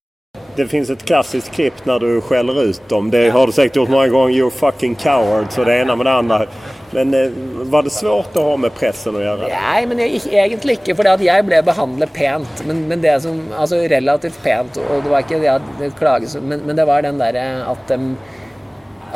Det finns ett klassiskt klipp när du skäller ut dem. Det har du säkert gjort många gånger. You fucking coward. Så det ena med det andra. Men eh, var det svårt å ha med pressen å gjøre? Nei, men jeg, egentlig ikke. For jeg ble behandlet pent. Men, men, det som Altså relativt pent. Og det var ikke det at klages men, men, det var den derre at de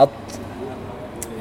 At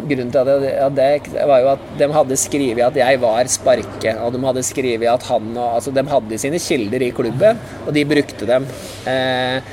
Grunnen til at det, at det, var jo at de hadde skrevet at jeg var sparke, og de hadde skrevet at han og Altså, de hadde sine kilder i klubben, og de brukte dem. Eh,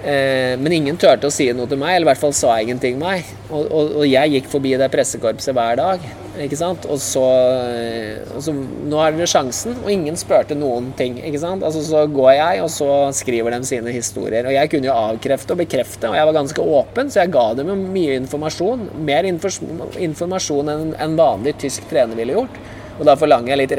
Eh, men ingen turte å si noe til meg, eller i hvert fall sa ingenting til meg. Og, og, og, jeg gikk forbi det pressekorpset hver dag. ikke sant? Og så, eh, og så Nå har dere sjansen, og ingen spurte noen ting. ikke sant? Altså Så går jeg, og så skriver de sine historier. Og jeg kunne jo avkrefte og bekrefte, og jeg var ganske åpen, så jeg ga dem mye informasjon. Mer informasjon enn en vanlig tysk trener ville gjort. Og da forlanger jeg litt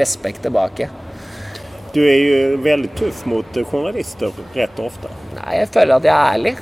respekt tilbake. Du er jo veldig tøff mot journalister rett og ofte. Nei, jeg føler at jeg er ærlig.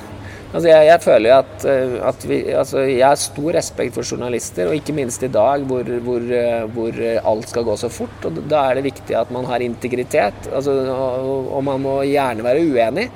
Altså, jeg, jeg, føler at, eh, at vi, altså, jeg har stor respekt for journalister, og ikke minst i dag hvor, hvor, eh, hvor, alt skal gå så fort. og Da er det viktig at man har integritet, altså, og, og, man må gjerne være uenig.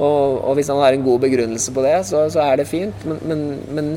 Og, og, hvis man har en god begrunnelse på det, så, så er det fint. men, men, men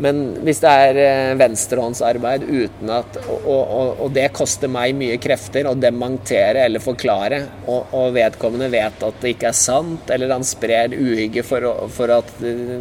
men hvis det er eh, venstrehåndsarbeid uten at og, og, og, det koster meg mye krefter å dementere eller forklare, og, og, vedkommende vet at det ikke er sant, eller han sprer uhygge for, for, at eh,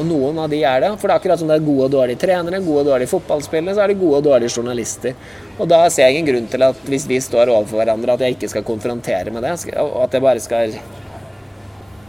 Og noen av de er det. For det er akkurat som det er gode og dårlige trenere, gode og dårlige fotballspillere, så er det gode og dårlige journalister. Og da ser jeg ingen grunn til at hvis vi står overfor hverandre, at jeg ikke skal konfrontere med det, og at jeg bare skal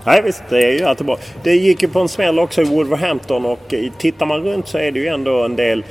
Nej visst, det är ju bra. Det gick ju på en smäll också i Wolverhampton och tittar man runt så är det ju ändå en del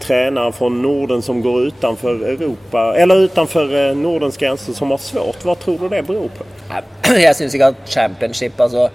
tränare från Norden som går utanför Europa, eller utanför Nordens gränser som har svårt. Vad tror du det beror på? Jag syns inte att Championship, alltså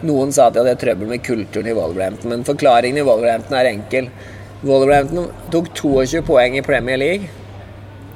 noen sa at de hadde trøbbel med kulturen i Wolverhampton, men forklaringen i Wolverhampton er enkel. Wolverhampton tok 22 poeng i Premier League.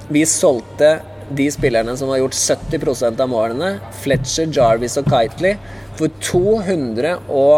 Vi solgte de spillerne som har gjort 70% av målene, Fletcher, Jarvis og Kitely, for 200 og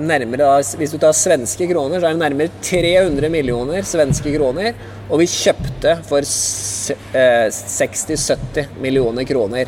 nærmere, Hvis du tar svenske kroner, så er det nærmere 300 millioner svenske kroner. Og vi kjøpte for 60-70 millioner kroner.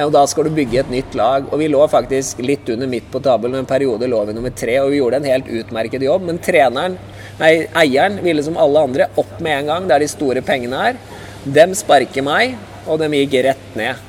Og da skal du bygge et nytt lag. Og vi lå faktisk litt under midt på tabellen, en periode lå vi nummer tre, og vi gjorde en helt utmerket jobb. Men treneren, nei, eieren ville som alle andre opp med en gang, der de store pengene er. Dem sparker meg, og de gikk rett ned.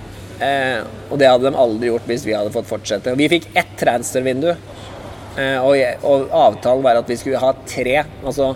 Eh, og det hadde de aldri gjort hvis vi hadde fått fortsette. Vi fikk ett transfervindu, eh, og, og, avtalen var at vi skulle ha tre. Altså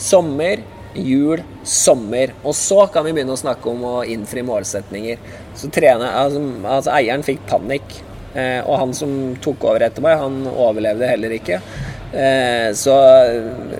sommer, jul, sommer. Og så kan vi begynne å snakke om å innfri målsetninger. Så trene, altså, altså eieren fikk panikk. Eh, og han som tok over etter meg, han overlevde heller ikke. Eh, så,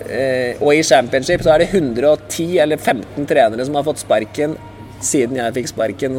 eh, og i championship så er det 110 eller 15 trenere som har fått sparken siden jeg fikk sparken.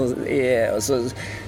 Så,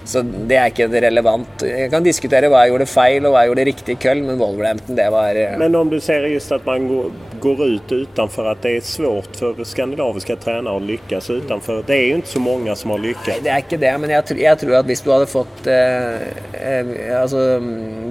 så, det er ikke relevant. Jeg kan diskutere hva jeg gjorde feil og hva jeg gjorde riktig i Köln, men Wolverhampton, det var eh, Men om du ser just at man går, går ut utenfor, at det er svårt for skandinaviske trenere å lykkes utenfor. Det er jo ikke så mange som har lykkes. Det er ikke det, men jeg, jag tror at hvis du hadde fått eh, alltså, Altså,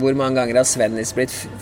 hvor mange ganger har Svennis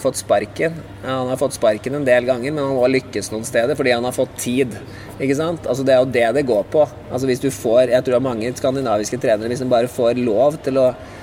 fått sparken? Han har fått sparken en del ganger, men han har lykkes noen steder fordi han har fått tid. Sant? Altså Det er jo det det går på. Altså du får, Jeg tror mange skandinaviske trenere hvis de bare får lov til å eh,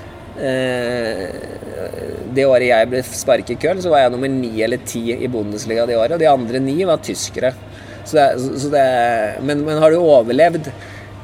Det året jeg ble sparket i Köln, så var jeg nummer ni eller ti i Bundesliga det året. Og de andre ni var tyskere. Så det, så det, men, men har du overlevd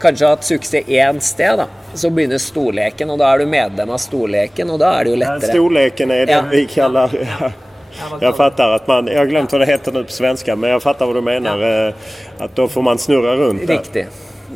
kanskje hatt suksess én sted, da, så begynner storleken, og da er du medlem av storleken, og da er det jo lettere. Storleken er det ja. vi kaller ja. Jeg fatter at man, jeg har glemt hva det heter nå på svenska, men jeg fatter hva du mener. Ja. At da får man snurre rundt. där. Riktig.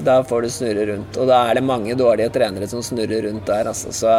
Da får du snurre rundt. Og da er det mange dårlige trenere som snurrer rundt der. Altså. Så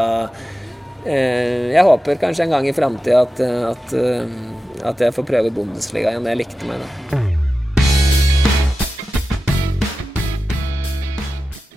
eh, jeg håper kanskje en gang i framtida at, at, eh, at, jeg får prøve Bundesliga igjen. Jeg likte meg det.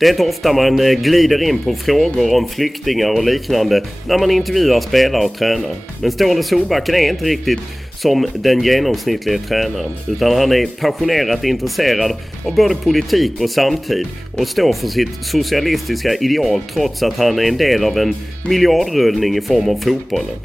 Det är inte ofta man eh, glider in på frågor om flyktingar och liknande när man intervjuar spelare och tränare. Men Ståle Solbacken är inte riktigt som den genomsnittliga tränaren. Utan han är passionerat intresserad av både politik och samtid och står för sitt socialistiska ideal trots att han är en del av en miljardrullning i form av fotbollen.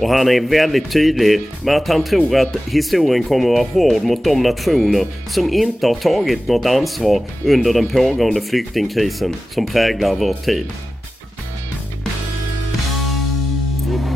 Och han är väldigt tydlig med att han tror att historien kommer att vara hård mot de nationer som inte har tagit något ansvar under den pågående flyktingkrisen som präglar vår tid.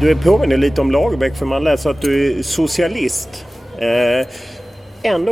Du er påminner lite om Lagerbäck för man läser att du är socialist. Eh,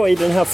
i den här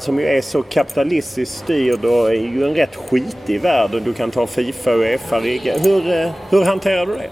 som ju är så kapitalistiskt styrd och är ju en rätt skitig värld. Du kan ta Fifa og Uefa. Hur, eh, hur hanterar du det?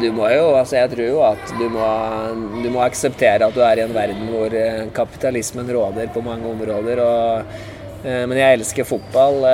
Du må jo, altså jeg tror jo at du må, du må akseptere at du er i en verden hvor eh, kapitalismen råder på mange områder. Og, eh, men jeg elsker fotball.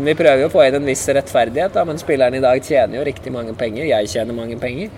Eh, vi prøver jo å få inn en viss rettferdighet, da, men spillerne i dag tjener jo riktig mange penger. Jeg tjener mange penger.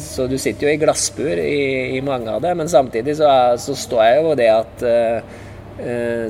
Så du sitter jo i glassbur i, i mange av det, men samtidig så, er, så står jeg jo det at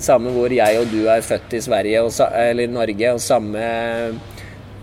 Samme hvor jeg og du er født i Sverige og, eller Norge, og samme eh,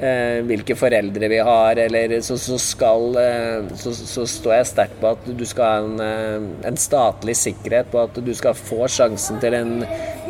hvilke foreldre vi har, eller så, så skal eh, så, så, står jeg sterkt på at du skal ha en, eh, en, statlig sikkerhet på at du skal få sjansen til en,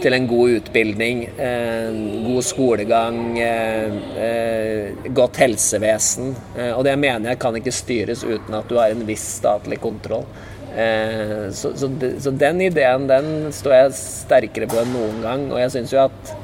til en god utbildning, eh, god skolegang, eh, eh, godt helsevesen. og det mener jeg kan ikke styres uten at du har en viss statlig kontroll. Så, så, så, den ideen den står jeg sterkere på enn noen gang. Og jeg syns jo at Eh,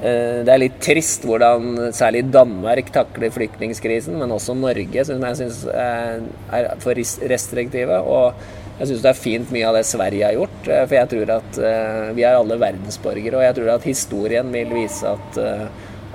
det er litt trist hvordan særlig Danmark takler flyktningkrisen, men også Norge, som jeg syns er for restriktive. Og jeg syns det er fint mye av det Sverige har gjort, eh, for jeg tror at eh, vi er alle verdensborgere. Og jeg tror at historien vil vise at,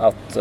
at,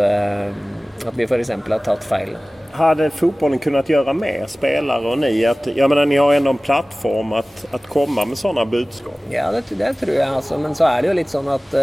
at vi f.eks. har tatt feil. Hade fotbollen kunnat gjøre mer, spelare och ni? Att, jag menar, ni har ändå en plattform att, att komma med sånne budskap. Ja, det, det tror jeg. Altså. Men så er det jo litt sånn at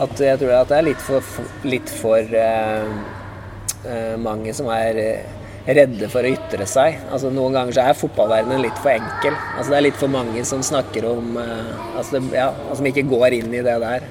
at jeg tror at det er litt for, litt for uh, mange som er eh, redde for å ytre seg. Altså Noen ganger så er fotballverdenen litt for enkel. Altså Det er litt for mange som snakker om uh, altså det, ja, Som ikke går inn i det der.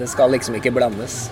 Det skal liksom ikke blandes.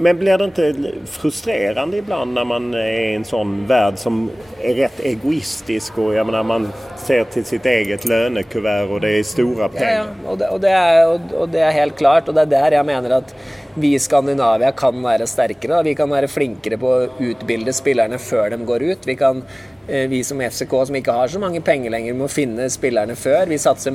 Men blir det inte frustrerande ibland när man är i en sån värld som är rätt egoistisk och jag menar man ser till sitt eget lönekuvert och det är stora Ja, pengar? ja. Og, det, og, det er, og, og det er helt klart, og det er der jeg mener at vi i Skandinavia kan være sterkere. Da. Vi kan være flinkere på å utbilde spillerne før de går ut. Vi, kan, vi som FCK, som ikke har så mange penger lenger, må finne spillerne før. Vi satser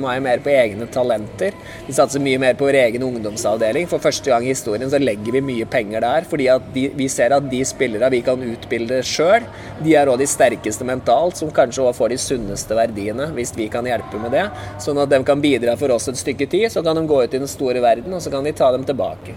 mye mer på egne talenter. Vi satser mye mer på vår egen ungdomsavdeling. For første gang i historien så legger vi mye penger der, fordi de, vi ser at de spillere vi kan utbilde sjøl, de er òg de sterkeste mentalt, som kanskje òg får de sunneste verdiene, hvis vi kan hjelpe med det. Sånn at de kan bidra for oss et stykke tid, så kan de gå ut i den store verden, og så kan vi ta dem tilbake.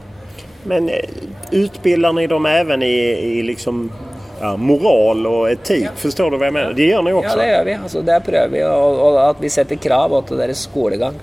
Men eh, utbildar ni dem även i, i liksom, ja, moral och etik? Forstår du hva jeg mener? Det gjør ni også. Ja, det gjør vi. Altså, det prøver vi. Og, og at vi setter krav til deres skolegang.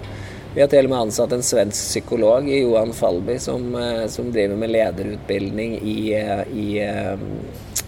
Vi har til og med ansatt en svensk psykolog, Johan Falby, som, eh, som driver med lederutbildning i, eh, i, eh,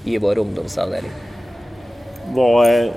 i vår ungdomsavdeling. Eh,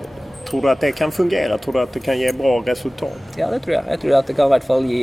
tror du at det kan fungere? Tror du at det kan gi bra resultat? Ja, det tror jeg. Jeg tror at det kan i hvert fall gi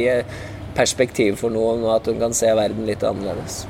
perspektiv for noen, og at de kan se verden litt annerledes.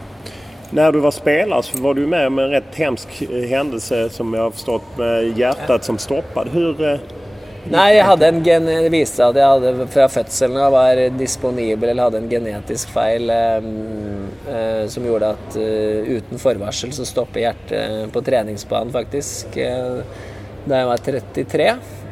När du var spelare så var du med om en rätt hemsk eh, händelse som jag har förstått med hjärtat som stoppade. Hur, eh, Nei, jeg hadde en gen det viste seg at jeg hadde fra fødselen var disponibel eller hadde en genetisk feil eh, eh, som gjorde at eh, uten forvarsel så stopper hjertet på treningsbanen faktisk eh, da jeg var 33.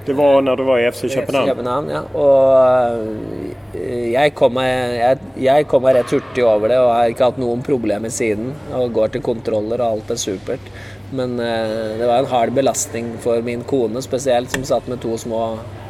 det var når du var i FC Köpenhamn? København, ja. Og eh, jeg kom, meg, jeg, jeg kom meg rett hurtig over det og har ikke hatt noen problemer siden. Og går til kontroller og alt er supert. Men eh, det var en hard belastning for min kone spesielt, som satt med to små,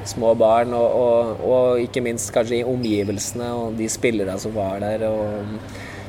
små barn. Og, og, og ikke minst kanskje i omgivelsene og de spillerne som var der. Og,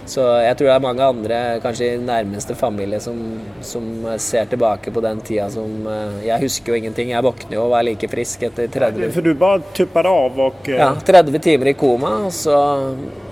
så jeg tror det er mange andre, kanskje i nærmeste familie, som, som ser tilbake på den tida som eh, Jeg husker jo ingenting. Jeg våkner jo og er like frisk etter 30 For du bare tuppade av och... eh, ja, 30 timer i koma, og så,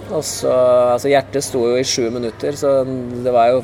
og så Altså, hjertet sto jo i sju minutter, så det var jo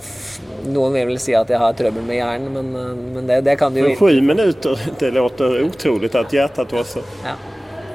Noen vil vel si at jeg har trøbbel med hjernen, men, eh, men det, det kan Men jo sju minutter, det låter utrolig at hjertet var så... Ja.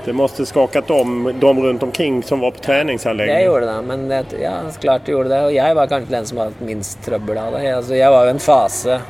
Det måste skakat om de rundt omkring som var på Det träningsanläggningen. gjorde det, men det, ja, klart det gjorde det. Og jeg var kanskje den som hadde minst trøbbel av det. Altså, jeg var jo en fase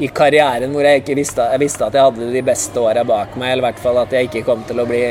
i karrieren hvor jeg ikke visste, jeg visste at jeg hadde de beste åra bak meg, eller i hvert fall at jeg ikke kom til å bli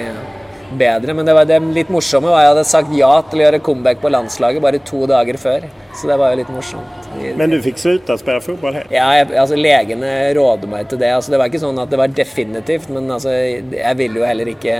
bedre. Men det, var, det litt morsomme var at jeg hadde sagt ja til å gjøre comeback på landslaget bare to dager før. Så det var jo litt morsomt. Men du fick sluta spille fotball helt? Ja, jeg, altså Legene råder meg til det. Altså, det var ikke sånn at det var definitivt, men altså, jeg ville jo heller ikke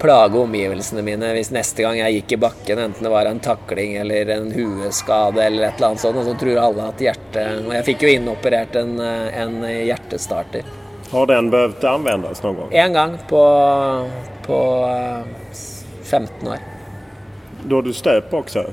plage omgivelsene mine hvis neste gang jeg gikk i bakken, enten det var en takling eller en hueskade eller et eller annet sånt, og så tror alle at hjertet Og jeg fikk jo inoperert en, en hjertestarter. Har den behøvd anvendes noen gang? Én gang på, på eh, 15 år. Da du støp också?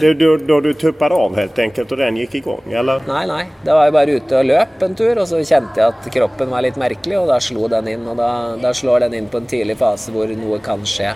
Då, då, da du tuppet av helt enkelt og den gikk i gang, eller? Nei, nei. Da var jeg bare ute og løp en tur, og så kjente jeg at kroppen var litt merkelig, og da slo den inn. Og da, da slår den inn på en tidlig fase hvor noe kan skje.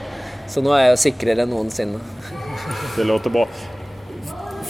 Så nå er jeg jo sikrere enn noensinne. Det låter bra.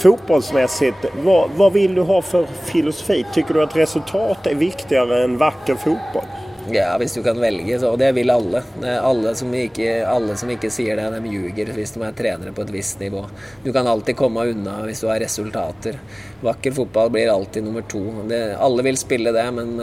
Fotbollsmässigt, vad, vad vill du ha för filosofi? Tycker du att resultat är viktigare än vacker fotboll? Ja, hvis du kan velge, så og det vil alle. Alle som, ikke, alle som ikke sier det, de ljuger hvis de er trenere på et visst nivå. Du kan alltid komme unna hvis du har resultater. Vakker fotball blir alltid nummer to. Det, alle vil spille det, men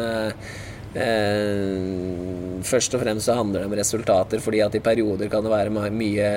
eh, først og fremst så handler det om resultater, fordi at i perioder kan det være mye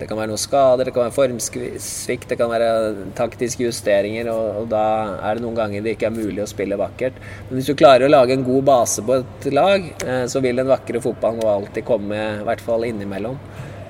Det kan være noen skader, det kan være formsvikt, det kan være taktiske justeringer, og, og da er det noen ganger det ikke er mulig å spille vakkert. Men hvis du klarer å lage en god base på et lag, eh, så vil den vakre fotballen alltid komme, i hvert fall innimellom.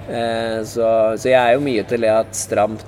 Eh, så, så jeg er jo mye til det at stramt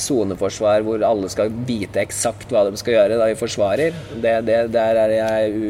soneforsvar hvor alle skal vite eksakt hva de skal gjøre da vi forsvarer, det, det, der er jeg u...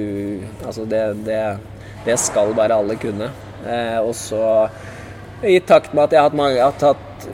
Altså, det, det, det skal bare alle kunne. Eh, og så i takt med at jeg har hatt, mange, hatt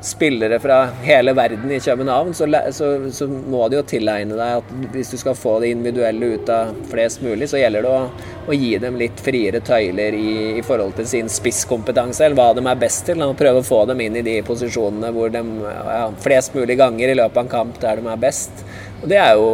spillere fra hele verden i København, så, så, så, må du jo tilegne deg at hvis du skal få det individuelle ut av flest mulig, så gjelder det å, å gi dem litt friere tøyler i, i, forhold til sin spisskompetanse, eller hva de er best til. Og prøve å få dem inn i de posisjonene hvor de ja, flest mulig ganger i løpet av en kamp der de er best. Og det er jo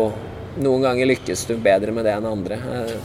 noen ganger lykkes du bedre med det enn andre.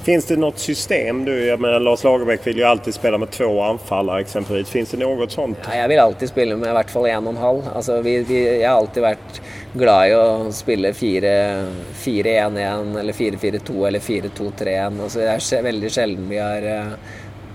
Finns det noe system? Du, jeg mener Lars Lagerbäck vil jo alltid spille med två anfallere, exempelvis. Finns det noe sånt? Ja, jeg vil alltid spille med i hvert fall en og en halv. Altså, vi, vi, jeg har alltid vært glad i å spille 4-1-1 eller 4-4-2 eller 4-2-3-1. Altså, det er veldig sjelden vi har uh,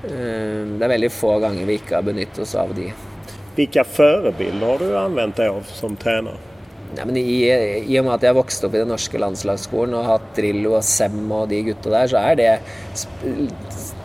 Det er veldig få ganger vi ikke har benyttet oss av de. Hvilke forbilder har du anvendt deg av som trener? Ja, i, i, og med at jeg vokste opp i den norske landslagsskolen og hatt Drillo og Sem og de gutta der, så er det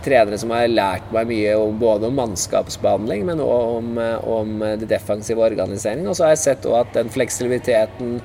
trenere som har lært meg mye om, både om mannskapsbehandling, men òg om, om det defensive organiseringen. Og så har jeg sett at den fleksibiliteten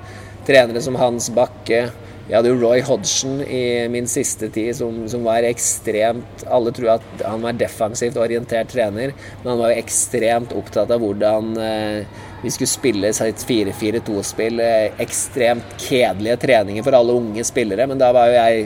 trenere som Hans Bakke jeg hadde jo Roy Hodgson i min siste tid, som, som, var ekstremt Alle tror at han var defensivt orientert trener, men han var jo ekstremt opptatt av hvordan eh, vi skulle spille et 4-4-2-spill. Eh, ekstremt kjedelige treninger for alle unge spillere, men da var jo jeg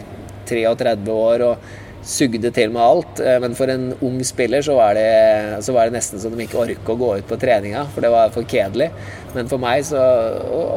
33 år og sugde til med alt. Eh, men for en ung spiller så var det, så var det nesten så de ikke orka å gå ut på treninga, for det var for kjedelig. Men for meg så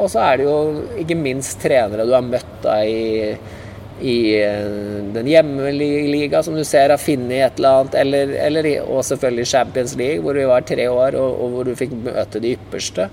Og så er det jo ikke minst trenere du har møtt da i, i den den hjemmeliga som du ser har funnet et eller annet, eller, eller og selvfølgelig Champions League, hvor vi var tre år, og, og hvor du fikk møte de ypperste.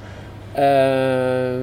Uh,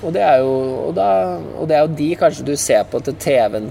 og, det er jo, og, da, og det er jo de kanskje du ser på til TV-en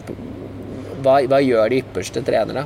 hva, hva, gjør de ypperste trenerne?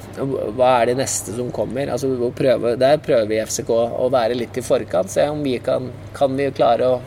Hva er det neste som kommer? Altså, prøve, der prøver vi i FCK å være litt i forkant. Se om vi kan, kan vi klare å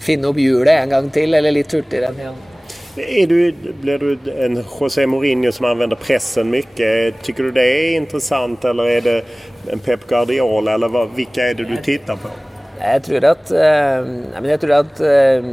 finne opp hjulet en gang til, eller litt hurtigere enn igjen. Du, blir du en José Mourinho som använder pressen mycket? Tycker du det är intressant eller är det en Pep Guardiola eller vad, vilka är det du tittar på? Jeg tror at, eh, jeg tror at eh,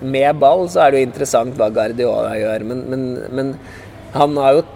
med ball så er det jo interessant hva Guardiola gjør, men, men, men han har jo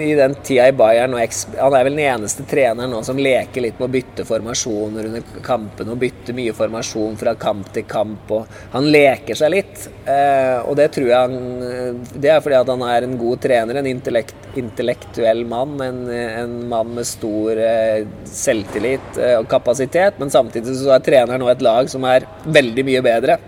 i den tida i Bayern Han er vel den eneste treneren nå som leker litt med å bytte formasjoner under kampen og bytte mye formasjon fra kamp til kamp. og Han leker seg litt. Eh, og det tror jeg han Det er fordi han er en god trener, en intellekt, intellektuell mann. En, en, mann med stor eh, selvtillit eh, og kapasitet. Men samtidig så er treneren nå et lag som er veldig mye bedre.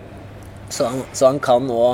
Så han, så han kan nå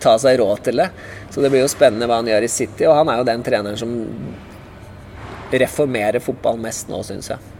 ta seg råd til det. Så det blir jo spennende hva han gjør i City, og han er jo den treneren som reformerer fotball mest nå, syns jeg.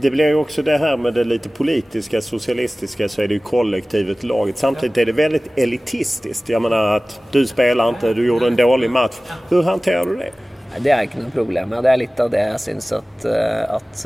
Det blir jo også det her med det litt politiske, sosialistiske, så er det jo kollektivet, laget. Samtidig er det veldig elitistisk. Jeg mener at du spiller ikke, du gjorde en dårlig match. Hvordan håndterer du det? Det er ikke noe problem. Det er litt av det jeg syns at, eh, at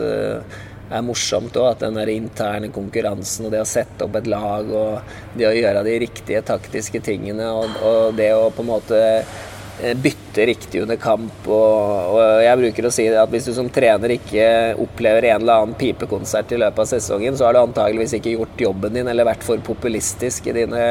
er morsomt òg. At den der interne konkurransen og det å sette opp et lag og det å gjøre de riktige taktiske tingene og, og det å på en måte eh, bytte riktig under kamp. Og, og, jeg bruker å si at hvis du som trener ikke opplever en eller annen pipekonsert i løpet av sesongen, så har du antageligvis ikke gjort jobben din eller vært for populistisk i dine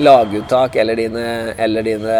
laguttak eller dine, eller dine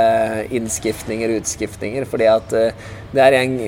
innskiftninger og utskiftninger. Fordi at eh, det er en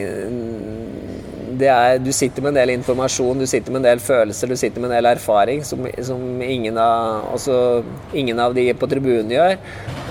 er, du sitter med en del informasjon, du sitter med en del følelser, du sitter med en del erfaring som, som ingen, av, også, ingen, av, de på tribunen gjør.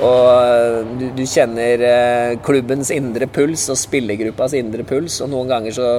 Og du, du, kjenner eh, klubbens indre puls og spillergruppas indre puls, og noen ganger så,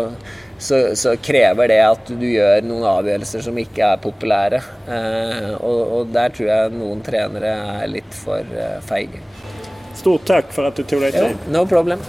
så, så, krever det at du gjør noen avgjørelser som ikke er populære. Eh, og, og, der tror jeg noen trenere er litt for eh, feige. Stort takk for at du tok deg tid. no problem.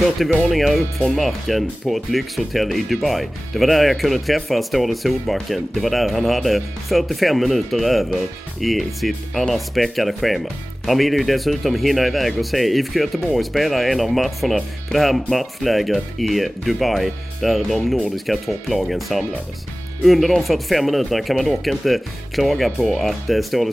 40 våningar upp från marken på ett lyxhotell i Dubai. Det var där jag kunde träffa Ståle Solbacken. Det var där han hade 45 minuter över i sitt annars späckade schema. Han ville ju dessutom hinna iväg och se IFK Göteborg spela en av matcherna på det här matchlägret i Dubai där de nordiska topplagen samlades. Under de 45 minuterna kan man dock inte klaga på att eh, Ståle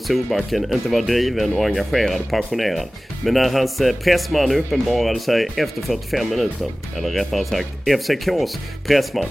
Solbacken inte var driven och engagerad och passionerad. Men när hans eh, pressman uppenbarade sig efter 45 minuter, eller rättare sagt FCKs pressman,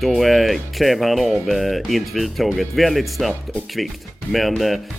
då eh, klev han av eh, intervjutåget väldigt snabbt och kvickt. Men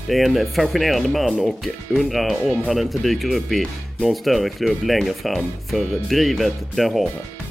det är en fascinerande man och undrar om han inte dyker upp i någon större klubb längre fram. För drivet, det har han.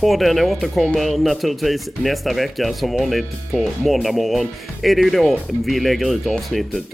Podden återkommer naturligtvis nästa vecka. Som vanligt på måndag morgon är det ju då vi lägger ut avsnittet.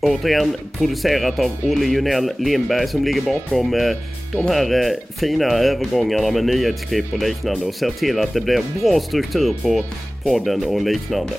Återigen producerat av Olle Junell Lindberg som ligger bakom eh, de här eh, fina övergångarna med nyhetsklipp och liknande och ser till att det blir bra struktur på podden och liknande.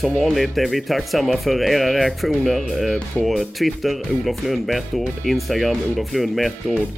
Som vanligt är vi tacksamma för era reaktioner eh, på Twitter, Olof Lund med ett ord, Instagram, Olof Lund med ett ord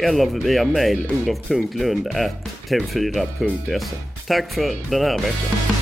eller via mail olof.lund tv4.se. Tack för den här veckan.